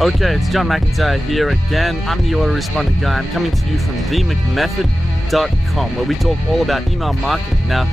Okay, it's John McIntyre here again. I'm the autoresponding guy. I'm coming to you from themcmethod.com where we talk all about email marketing. Now,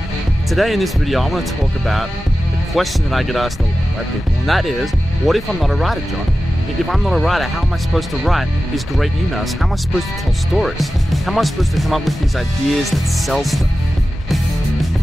today in this video, I want to talk about the question that I get asked a lot by people, and that is, what if I'm not a writer, John? If I'm not a writer, how am I supposed to write these great emails? How am I supposed to tell stories? How am I supposed to come up with these ideas that sell stuff?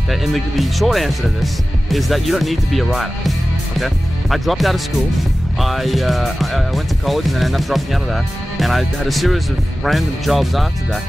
And the, the short answer to this is that you don't need to be a writer. Okay, I dropped out of school I, uh, I, I went to college and then ended up dropping out of that, and I had a series of random jobs after that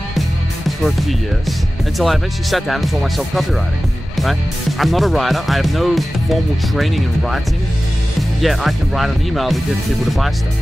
for a few years until I eventually sat down and taught myself copywriting. Right? I'm not a writer. I have no formal training in writing, yet I can write an email to get people to buy stuff.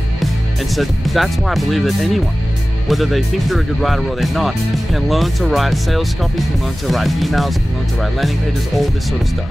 And so that's why I believe that anyone whether they think they're a good writer or they're not, can learn to write sales copy, can learn to write emails, can learn to write landing pages, all this sort of stuff.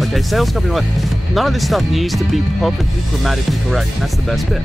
Okay, sales copy, none of this stuff needs to be perfectly grammatically correct, and that's the best bit.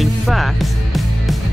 In fact,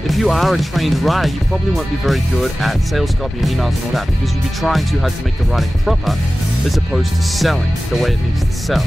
if you are a trained writer, you probably won't be very good at sales copy and emails and all that because you'll be trying too hard to make the writing proper as opposed to selling the way it needs to sell.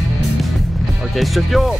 Okay, so if you're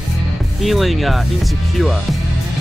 feeling uh, insecure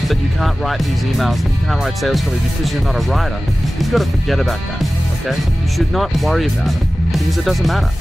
that you can't write these emails, you can't write sales copy because you're not a writer, you've got to forget about that, okay? You should not worry about it because it doesn't matter.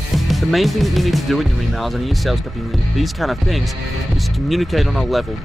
The main thing that you need to do in your emails and in your sales copy, and these kind of things, is communicate on a level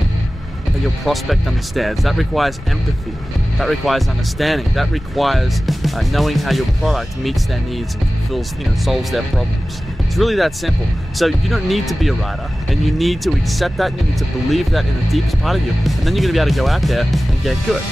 that your prospect understands. That requires empathy. That requires understanding. That requires uh, knowing how your product meets their needs and fulfills, you know, solves their problems. It's really that simple. So you don't need to be a writer, and you need to accept that. You need to believe that in the deepest part of you, and then you're going to be able to go out there and get good.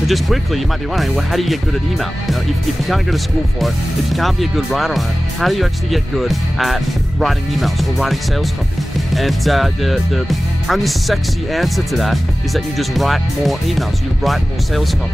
So just quickly, you might be wondering, well, how do you get good at email? You know, if, if you can't go to school for it, if you can't be a good writer on it, how do you actually get good at writing emails or writing sales copy? And uh, the the unsexy answer to that is that you just write more emails, you write more sales copy.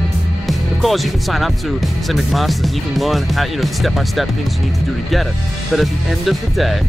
Of course, you can sign up to St. McMaster's and you can learn how, you know, the step-by-step things you need to do to get it. But at the end of the day,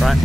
right,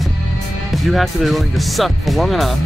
you have to be willing to suck for long enough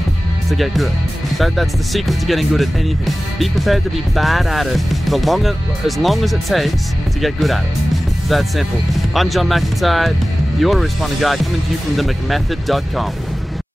to get good. That, that's the secret to getting good at anything. Be prepared to be bad at it for long, as long as it takes to get good at it. It's that simple. I'm John McIntyre, the autoresponder guy, coming to you from themcmethod.com.